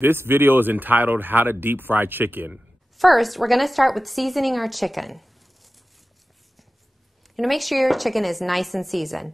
This video is entitled How to Deep Fry Chicken. First, we're going to start with seasoning our chicken. You're going to make sure your chicken is nice and seasoned.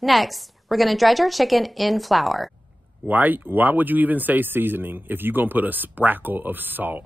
Next, we're going to dredge our chicken in flour. Why why would you even say seasoning if you're going to put a sprackle of salt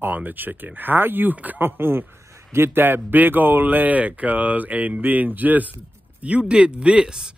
on the chicken? How you going to get that big old leg, cuz, and then just, you did this.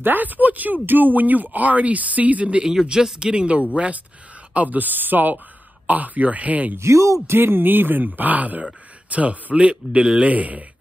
That's what you do when you've already seasoned it and you're just getting the rest of the salt off your hand. You didn't even bother to flip the leg.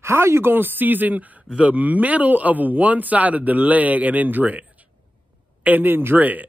How you gonna season the middle of one side of the leg and then dredge? And then dredge.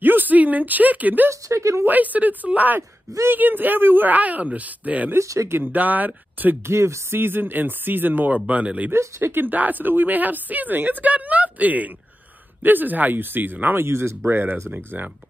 You seasoning chicken. This chicken wasted its life. Vegans everywhere, I understand. This chicken died to give seasoned and season more abundantly. This chicken died so that we may have seasoning. It's got nothing. This is how you season. I'm gonna use this bread as an example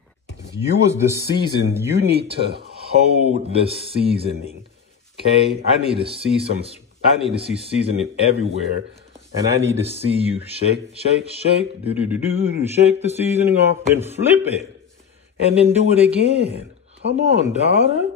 you was the season, you need to hold the seasoning. Okay? I need to see some, I need to see seasoning everywhere. And I need to see you shake, shake, shake, do, do, do, do, do, shake the seasoning off, then flip it. And then do it again. Come on, daughter.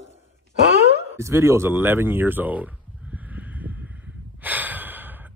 Huh? This video is 11 years old.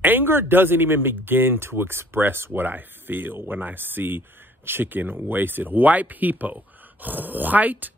Anger doesn't even begin to express what I feel when I see chicken wasted. White people white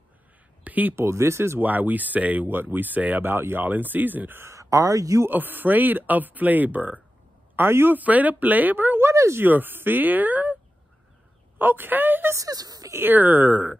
people. This is why we say what we say about y'all in season. Are you afraid of flavor? Are you afraid of flavor? What is your fear? Okay, this is fear.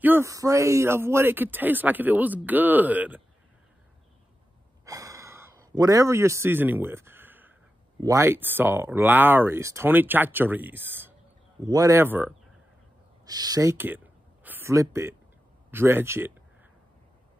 You're afraid of what it could taste like if it was good. Whatever you're seasoning with, white salt, Lawry's, Tony Chachere's, whatever, shake it flip it, dredge it,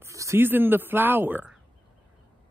season the flour,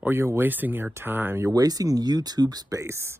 or you're wasting your time. You're wasting YouTube space.